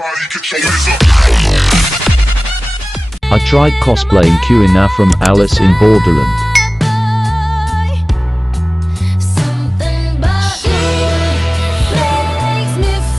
I tried cosplaying Kuina from Alice in Borderland. Something about you makes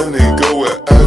money go where I.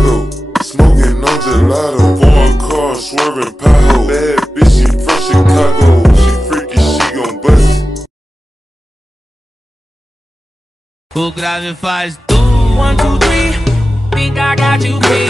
Smoking on gelato. Foreign car swerving pothole. Bad bitch, she from Chicago. She freaky, she gon' bust. O grave faz tu One, two, three Think I got you beat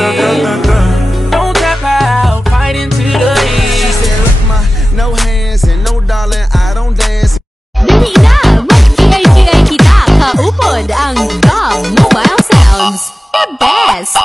Don't tap out Fight into the She said, look my no hands and no darling, I don't dance. Dali na! Mag-ingay-ingay kita kaupod ang Dog Mobile Sounds. The best!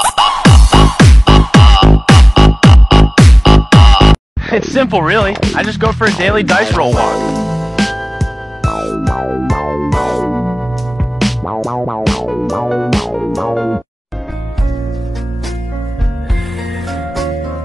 It's simple, really. I just go for a daily dice roll walk.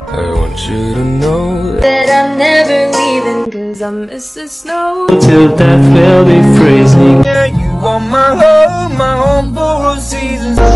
I want you to know That I'm never leaving cause I miss the snow. Till death will be freezing Yeah, you are my home My home for all seasons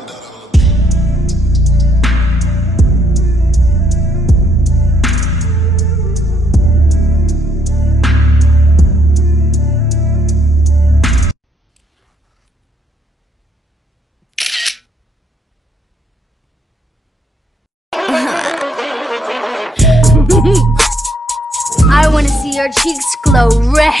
I wanna see your cheeks glow red,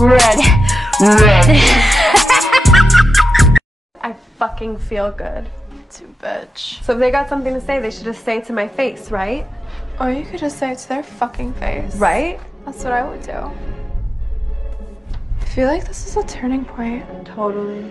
red, red. I fucking feel good. Too bitch. So if they got something to say, they should just say it to my face, right? Or you could just say it to their fucking face. Right? That's what I would do. I feel like this is a turning point. Totally.